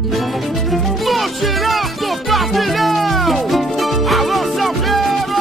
No girar do pavilhão! Alô, Salgueiro!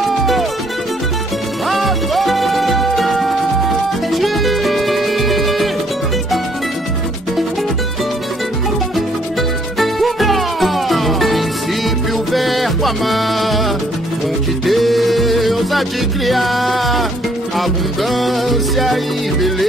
No princípio, o verbo amar, com que Deus há de criar abundância e beleza,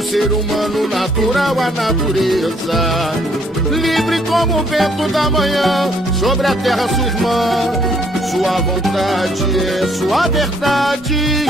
o ser humano natural, a natureza. Livre como o vento da manhã, sobre a terra sua irmã, sua vontade é sua verdade.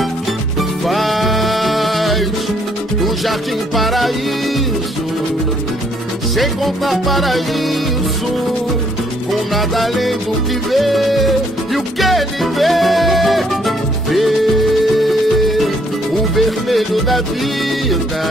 Faz do jardim paraíso sem contar paraíso, com nada além do que vê e o que ele vê. Vermelho da vida,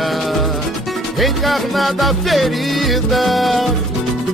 encarnada ferida,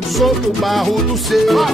sob o barro do seu.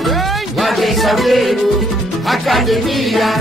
Salgueiro, academia,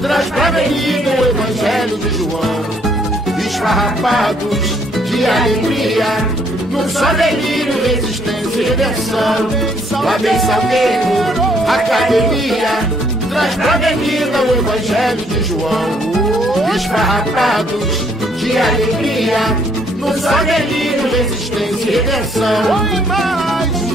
traz pra menino o evangelho de João esfarrapados de alegria, num só delírio, resistência e redenção. Salgueiro, academia, traz pra avenida o evangelho de João. Esfarrapados de alegria, só delírio, resistência e redenção.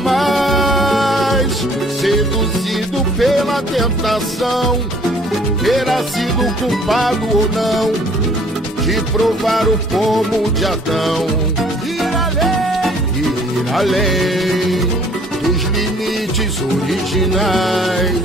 Mas, seduzido pela tentação, terá sido culpado ou não de provar o pomo de Adão. Ir além, ir além originais,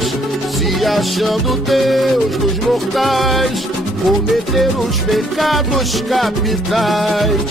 se achando Deus dos mortais, cometer os pecados capitais,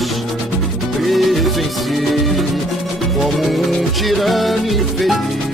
preso em si como um tirano infeliz.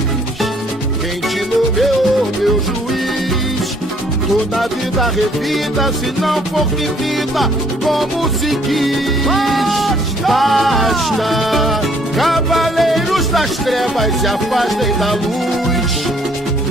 Quem te nomeou, meu juiz? Toda vida revida, se não for vivida como se quis. Basta, cavaleiros das trevas, se afastem da luz.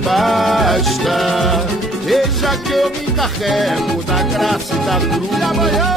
Basta, deixa que eu me encarrego da graça e da cruz. E amanhã,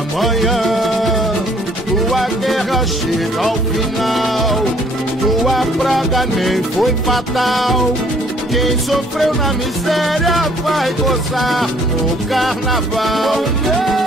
amanhã, tua guerra chega ao final. Tua praga nem foi fatal. Quem sofreu na miséria vai gozar no carnaval. Quando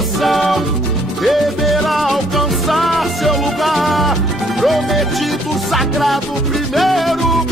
opressão deverá alcançar seu lugar prometido, sagrado primeiro.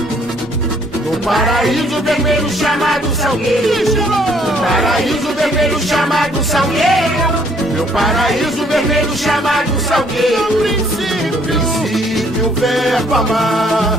No paraíso vermelho chamado Salgueiro. No paraíso vermelho chamado Salgueiro. Meu paraíso vermelho chamado Salgueiro. No princípio, princípio o verbo amar,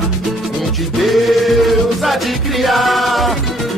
que Deus há de criar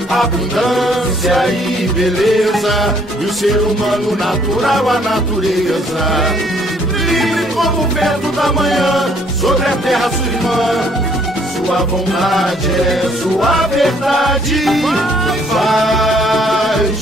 abundância e beleza, e o ser humano natural, a natureza. Livre como o vento da manhã, sobre a terra sua irmã. Sua vontade é sua verdade. Faz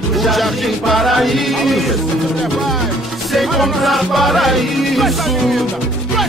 do jardim paraíso, sem encontrar paraíso,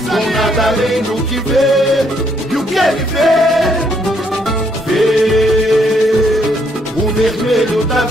com nada além do que vê e o que ele. Vê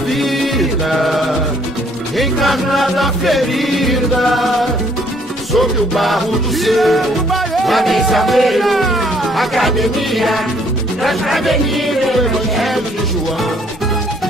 vida, encarnada ferida, sobre o barro do seu. Salgueiro, academia, traz pra avenida o evangelho de João.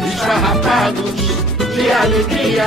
Esfarrapados de alegria,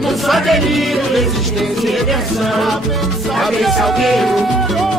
num só delírio, resistência e redenção. Salgueiro,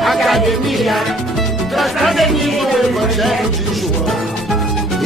academia, traz pra avenida o evangelho de João.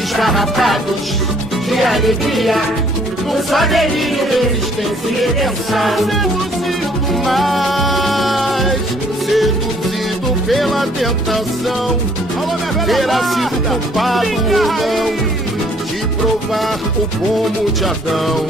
Esfarrapados de alegria, num só delírio, resistência e redenção. Mas seduzido pela tentação, terá sido culpado ou não de provar o pomo de Adão.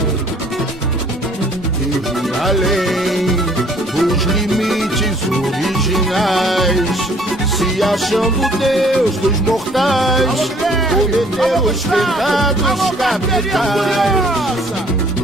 Ir além dos limites originais, se achando Deus dos mortais, os pecados capitais,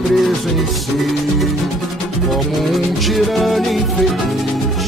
preso em si como um tirano infeliz.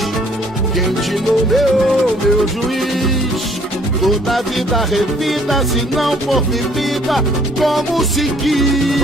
Quem te nomeou, meu juiz? Toda vida revida, se não for vivida, como se quis.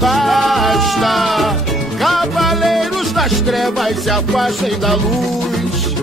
Basta, cavaleiros das trevas se afastem da luz.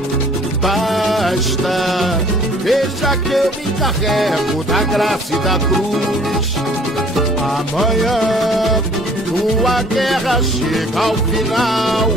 Basta, deixa que eu me encarrego da graça e da cruz. Amanhã, tua guerra chega ao final.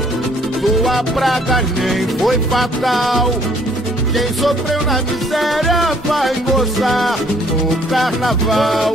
Tua praga nem foi fatal. Quem sofreu na miséria vai gozar no carnaval.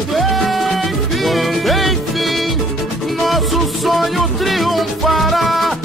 Quando enfim nosso sonho triunfará.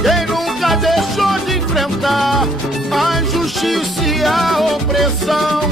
Quem nunca deixou de enfrentar a injustiça opressão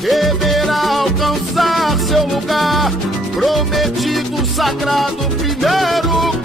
deverá alcançar seu lugar prometido, sagrado primeiro.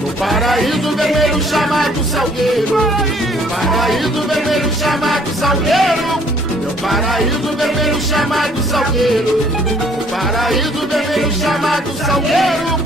No paraíso vermelho chamado Salgueiro. No paraíso vermelho chamado Salgueiro. Meu paraíso vermelho chamado Salgueiro. No paraíso vermelho chamado Salgueiro.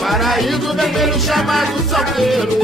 Paraíso vermelho chamado Salgueiro.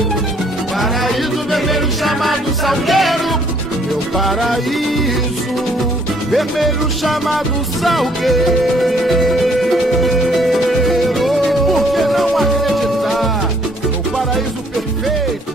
Paraíso vermelho chamado Salgueiro. Meu paraíso vermelho chamado Salgueiro. Por que não acreditar no paraíso perfeito?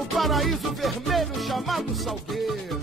O paraíso vermelho chamado Salgueiro.